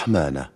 رحمانة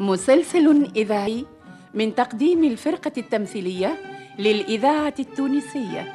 مسلسل إذاعي من تقديم الفرقة التمثيلية للإذاعة التونسية.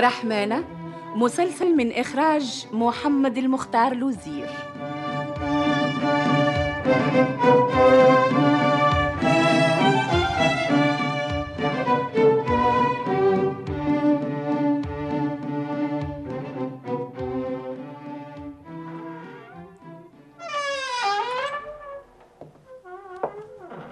رحمانة مسلسل من إخراج محمد المختار لوزير.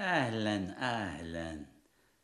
أهلا أهلا.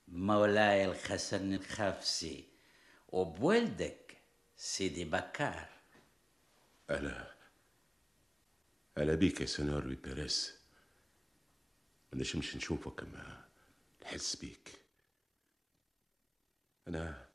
مولاي الحسن الحفصي وبولدك سيدي بكار. أهلا أهلا بيك يا سنيور لوي بيريز ما نجمش نشوفك كما نحس بيك. أنا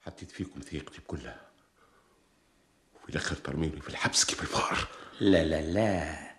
حطيت فيكم ثقتي كلها وفي الآخر ترميني في الحبس كيف الفار لا لا لا.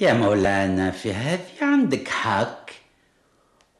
يا مولانا في هذه عندك حق.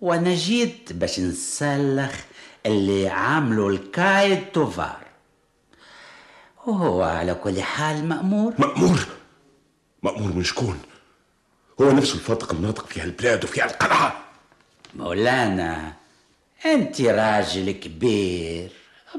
وأنا جيت باش نسلخ اللي عاملوا الكايد توفار وهو على كل حال مأمور. مأمور؟ مأمور من شكون؟ هو نفسه الفاطق الناطق في هالبلاد وفي هالقلعة. مولانا أنت راجل كبير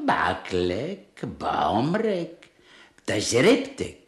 بعقلك بعمرك بتجربتك.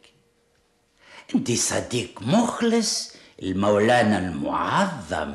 انت صديق مخلص المولانا المعظم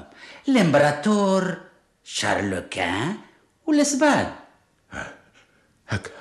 الإمبراطور شارلوكان والإسبان. هكا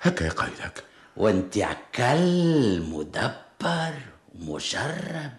هكا يا قائد هكا. وانت عقل مدبر ومجرب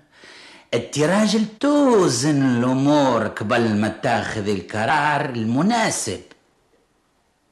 انت راجل توزن الأمور قبل ما تاخذ القرار المناسب.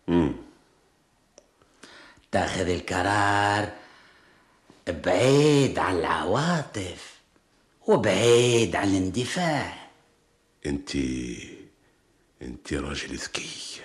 مم. تاخذ القرار بعيد عن العواطف وبعيد عن الاندفاع. انت انت راجل ذكي.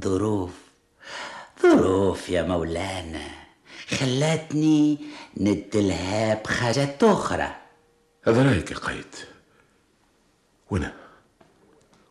ظروف ظروف يا مولانا خلتني نتلهى بحاجات أخرى. هذا رأيك يا قايد. وأنا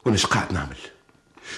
وأنا قاعد نعمل؟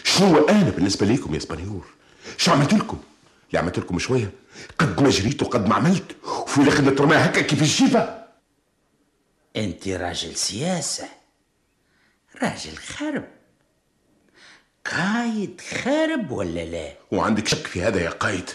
شنو أنا بالنسبة ليكم يا اسبانيور شو عملت لكم؟ اللي عملت لكم شوية. قد ما جريت وقد ما عملت. وفي الآخر نترمى هكا كيف الجيفة. أنت راجل سياسة. راجل خرب. قايد خرب ولا لا؟ وعندك شك في هذا يا قايد؟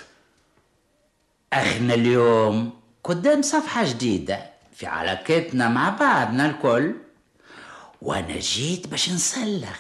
إحنا اليوم قدام صفحة جديدة في علاقتنا مع بعضنا الكل. وأنا جيت باش نسلخ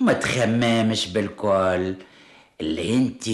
وما تخممش بالكل. اللي انت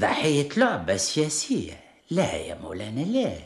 ضحية لعبة سياسية. لا يا مولانا لا.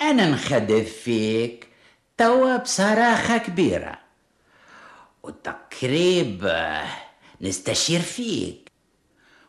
أنا نخدف فيك توا بصراحة كبيرة. وتقريب نستشير فيك.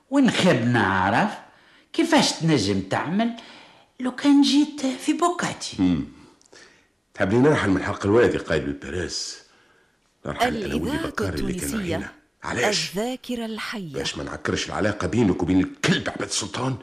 ونحب نعرف كيفاش تنجم تعمل لو كان جيت في بوكاتي. تحب لي نرحل من حلق الوادي قايد بالبراس. نرحل أنا ولي بكار اللي كان معينا علاش؟ الذاكرة الحية. باش ما نعكرش العلاقة بينك وبين الكلب عبد السلطان.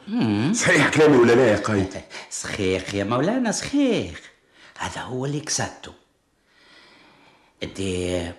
صحيح كلامي ولا لا يا قايد؟ صحيح يا مولانا صحيح هذا هو اللي كسبته أنت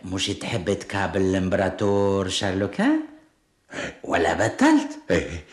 مش تحب تقابل الإمبراطور شارلوكان ولا بطلت؟ إيه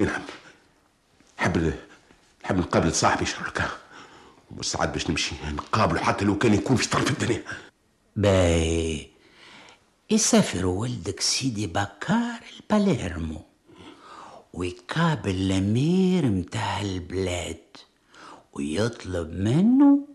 إيه. نعم. نحب نحب نقابل صاحبي شارلوكان ومستعد باش نمشي نقابله حتى لو كان يكون في طرف الدنيا. باي يسافر ولدك سيدي بكار الباليرمو ويقابل الأمير متاع البلاد ويطلب منه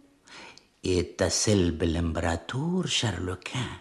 يتصل بالإمبراطور شارلوكان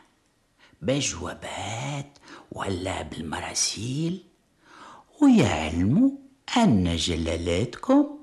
بجوابات ولا بالمراسيل ويعلموا أن جلالاتكم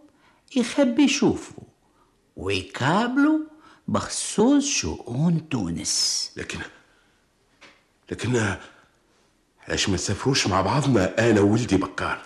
يحب يشوفوا ويقابلوا بخصوص شؤون تونس. لكن لكن علاش ما نسافروش مع بعضنا؟ أنا وولدي بكار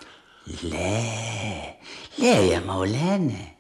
لا لا يا مولانا.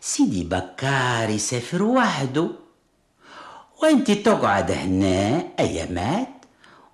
سيدي بكار يسافر وحده. وأنت تقعد هنا أيامات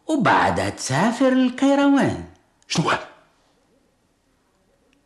وبعدها تسافر الكيروان شنو؟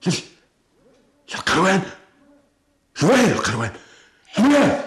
لل... للقروان لوين القروان؟ لوين؟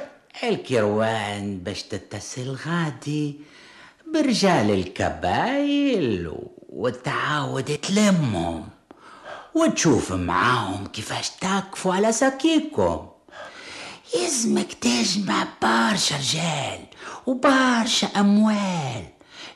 الكيروان باش تتصل غادي. برجال الكبايل وتعاود تلمهم وتشوف معاهم كيفاش تقفوا على سكيكم يزمك تجمع برشا رجال وبرشا أموال.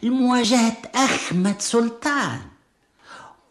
لمواجهة أحمد سلطان.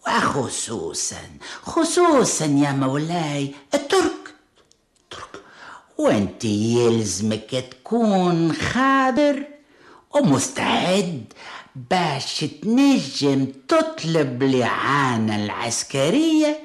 وخصوصا خصوصا يا مولاي الترك. ترك. وأنت يلزمك تكون خابر ومستعد باش تنجم تطلب الإعانة العسكرية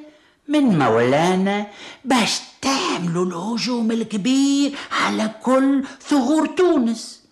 من مولانا باش تعملوا الهجوم الكبير على كل ثغور تونس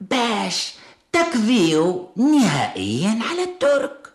باش تقضيوا نهائيا على الترك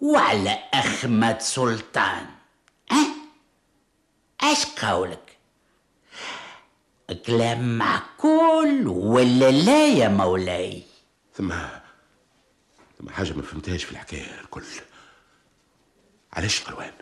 وعلى أحمد سلطان أه؟ إيش قولك كلام معقول ولا لا يا مولاي ثم ثم حاجة ما فهمتهاش في الحكاية الكل علاش القروان؟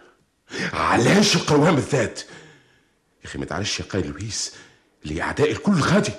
علاش القروان بالذات؟ يا أخي ما تعرفش يا قايد لويس اللي أعداء الكل غادي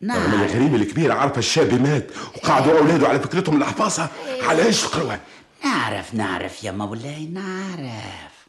نعم. رغم إن الغريمه الكبيره عارفه الشاب مات وقعدوا أولاده على فكرتهم الحفاظه علاش القروان؟ نعرف نعرف يا مولاي نعرف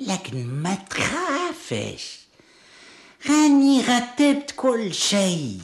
لكن ما تخافش غاني رتبت كل شيء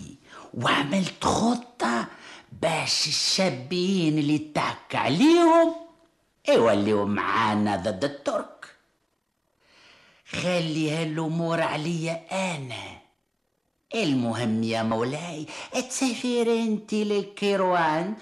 وعملت خطة باش الشابين اللي تحك عليهم يوليوا معانا ضد الترك. خلي هالأمور عليا أنا. المهم يا مولاي تسافر انت للكيروان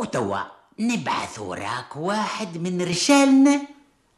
وتوا نبعث وراك واحد من رجالنا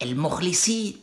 المخلصين.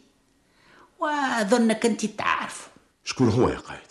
وأظنك أنت تعرفه. شكون هو يا قايد؟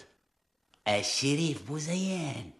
الشريف بوزيان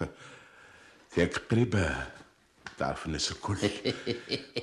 ياك قريبة تعرف الناس الكل.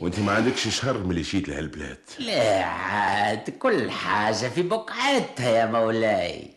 وانت ما عندكش شهر من اللي جيت لهالبلاد لا عاد كل حاجة في بقعتها يا مولاي.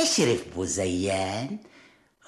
الشريف بوزيان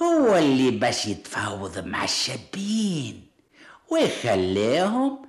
هو اللي باش يتفاوض مع الشابين ويخليهم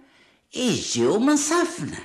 يجيو من صفنا.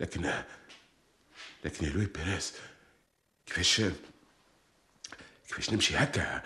لكن لكن يا لوي بيريز كيفاش كيفاش نمشي هكا؟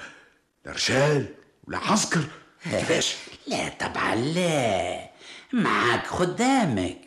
لا رجال ولا عسكر. كيفاش؟ لا طبعا لا. معاك خدامك.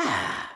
آه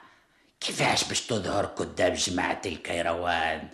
كيفاش باش تظهر قدام جماعة القيروان؟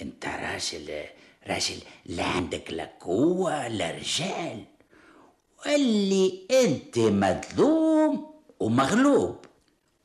انت راجل راجل لا عندك لا قوة لا رجال. واللي انت مظلوم ومغلوب.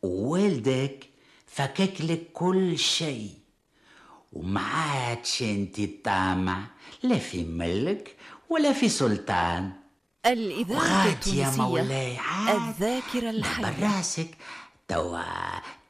ووالدك فكك لك كل شيء. وما عادش انت طامع لا في ملك ولا في سلطان. الإذاعة وغاد يا التونسية مولاي الذاكرة الحية. براسك. توا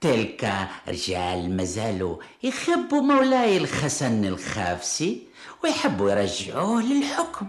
تلك رجال مازالوا يخبوا مولاي الخسن الخافسي ويحبوا يرجعوه للحكم.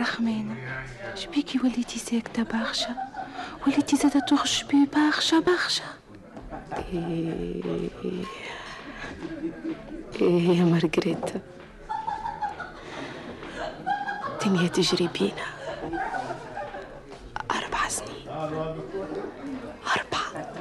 رحمانة شبيكي وليتي ساكتة برشا وليتي زادة تخش بي برشا برشا إيه يا مارغريتا؟ الدنيا تجري بينا. أربع سنين. أربعة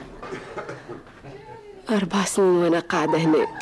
أربع سنين وأنا قاعدة هنا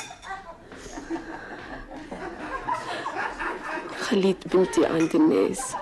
خليت بنتي عند الناس.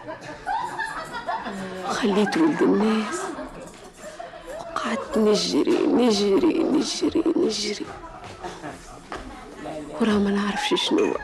خليت ولد الناس. وقعدت نجري نجري نجري نجري. وراه ما نعرفش شنو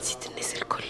نسيت الناس الكل.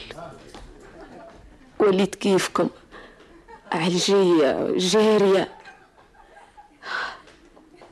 وليت كيفكم. علجية جارية.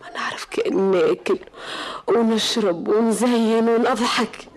ما نعرف كأن ناكل ونشرب ونزين ونضحك.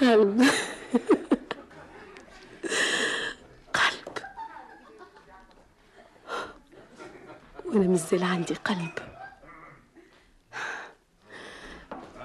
قلب قلب. وأنا مازال عندي قلب.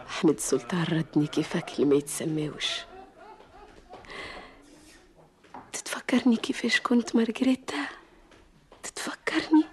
احمد سلطان ردني كيفك اللي ما يتسماوش. تتفكرني كيفاش كنت مارغريتا؟ تتفكرني؟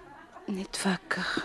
نتفكر.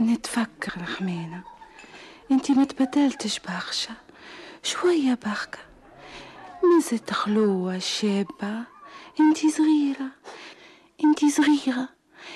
نتفكر رحمانة أنتي ما تبدلتش برشا شوية بركة مازلت خلوة شابة انتي صغيرة انتي صغيرة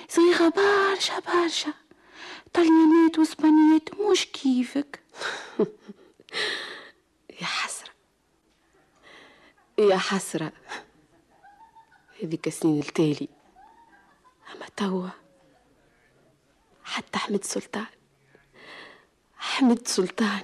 صغيرة برشا برشا طليانات واسبانيات مش كيفك يا حسرة يا حسرة هذيك سنين التالي أما توا حتى أحمد سلطان أحمد سلطان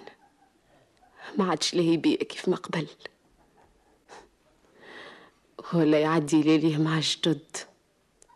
ما عادش ليه بيئة كيف ما قبل ولا يعدي ليليه مع جدد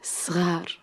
الصغار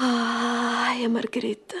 آه يا مارغريتا.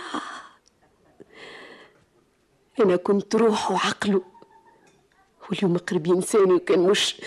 أنا كنت روحه وعقله واليوم قرب ينساني وكان مش.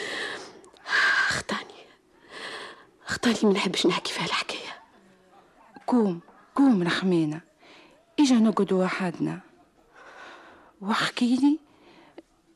أخطأني. أخطأني ما نحبش نحكي في هالحكاية قوم قوم رحمانة إجا نقعدوا وحدنا. واحكي لي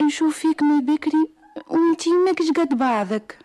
نشوف فيك من بكري وانتي ماكش قد بعضك.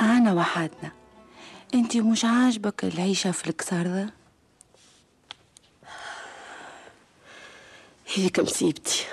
أنا وحدنا. انتي مش عاجبك العيشة في الكسردة هذيك مصيبتي.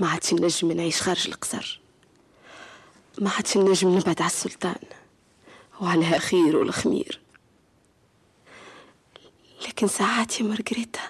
ما عادش نجم نعيش خارج القصر ما عادش نجم نبعد على السلطان. وعلى خير والخمير. لكن ساعات يا مارغريتا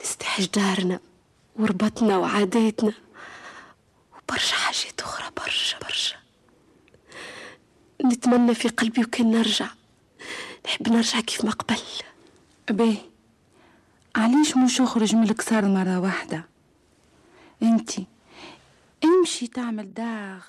نستحج دارنا وربطنا وعاداتنا وبرشا حاجات أخرى برشا برشا. نتمنى في قلبي وكان نرجع. نحب نرجع كيف ما قبل. باهي علاش مش أخرج من الكسار مرة واحدة؟ أنتي امشي تعمل داغ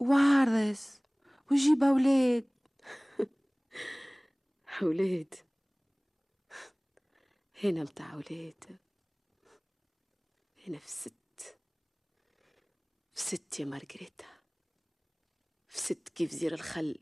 وعرس. وجيب أولاد. أولاد. هنا متاع أولاد. هنا في الست في ست يا مارغريتا. في ست كيف زير الخل.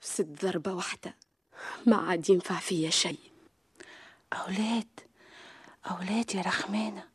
في ست ضربة واحدة. ما عاد ينفع فيا شيء أولاد. أولاد يا رحمانة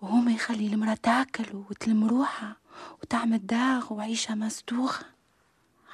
وهما يخلي المرأة تاكل وتلم روحها. وتعمل داغ وعيشة مستوخة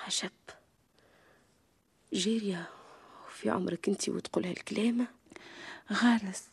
عجب. جارية في عمرك انت وتقول هالكلام غارس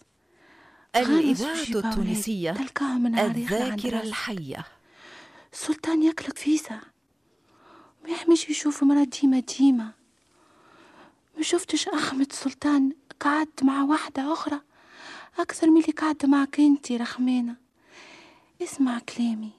الإذاعة. التونسية من الذاكرة. الحية. السلطان ياكلك فيسا. ما يحميش يشوف مرة ديما ديما. ما شفتش أحمد سلطان قعدت مع واحدة أخرى؟ أكثر من اللي قعدت معك أنتي رحمانة اسمع كلامي.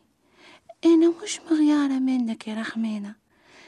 أنا مش مغيارة منك يا رحمانة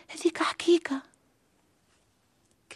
هذيك حقيقة.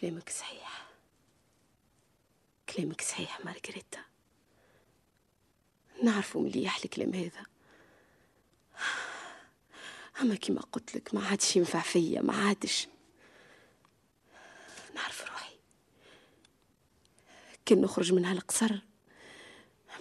كلامك صحيح. كلامك صحيح مارغريتا. نعرفوا مليح الكلام هذا. أما كما قلت لك ما عادش ينفع فيا ما عادش. نعرف روحي. كان نخرج من هالقصر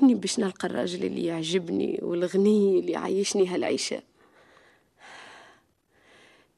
منين باش نلقى الراجل اللي يعجبني والغني اللي يعيشني هالعيشة؟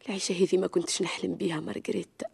العيشة هذه ما كنتش نحلم بيها مارغريتا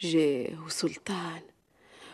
جاه وسلطان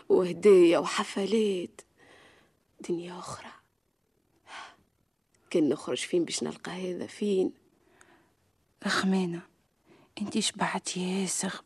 وهدية وحفلات. دنيا أخرى. كان نخرج فين باش نلقى هذا؟ فين؟ رخمانة انتي شبعت ياسر؟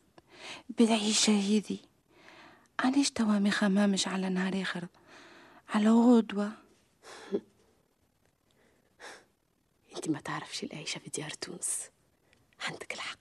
بالعيشة هذي علاش توا ما خمامش على نهار آخر؟ على غدوة. أنت ما تعرفش العيشة في ديار تونس. عندك الحق.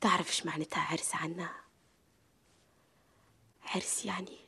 تعرفش معناتها عرس عنا؟ عرس يعني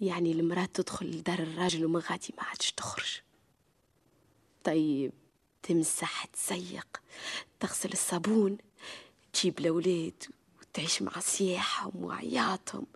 يعني المرأة تدخل لدار الراجل وما غادي ما عادش تخرج. طيب تمسح تسيق تغسل الصابون تجيب الأولاد وتعيش مع صياحهم وعياطهم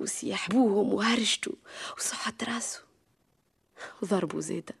وصياح بوهم وهرجتوا وصحة راسه وضربوا زيادة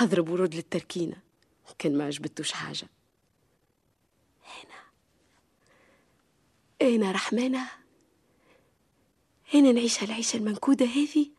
اضربوا رد للتركينة كان ما عجبتوش حاجة. هنا. هنا رحمانة. هنا نعيش هالعيشة المنكودة هذه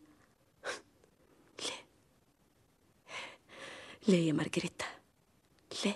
لا. لا يا مارغريتا. لا.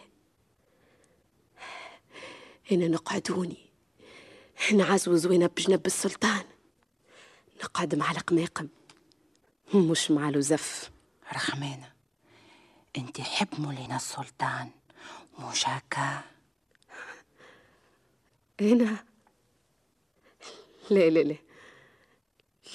هنا نقعدوني. نعزو زوينة بجنب السلطان. نقعد مع القماقم. مش مع لزف رخمانة انتي حب مولينا السلطان. مش هكا هنا. لا لا لا.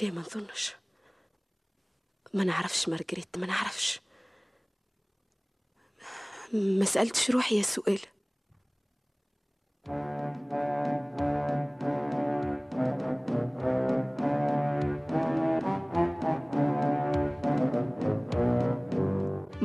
لا ما نظنش. ما نعرفش مارغريت ما نعرفش. ما سألتش روحي يا سؤال.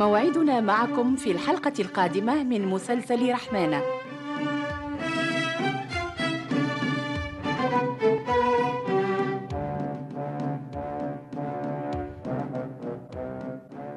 موعدنا معكم في الحلقة القادمة من مسلسل رحمانة.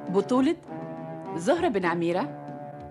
بطولة زهرة بن عميرة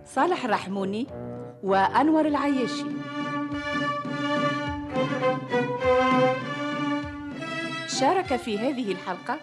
صالح الرحموني وأنور العياشي. شارك في هذه الحلقة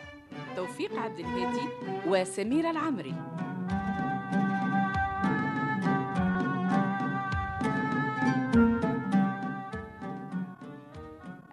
توفيق عبد الهادي وسميرة العمري.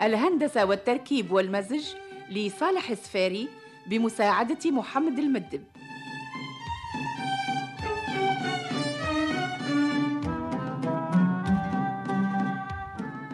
الهندسة والتركيب والمزج لصالح السفاري بمساعدة محمد المدب.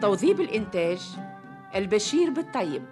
توظيب الإنتاج البشير بالطيب.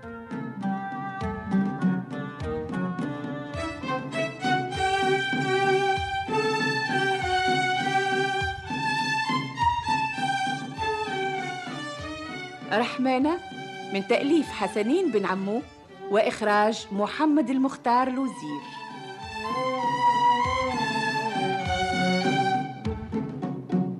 رحمانة من تأليف حسنين بن عمو وإخراج محمد المختار لوزير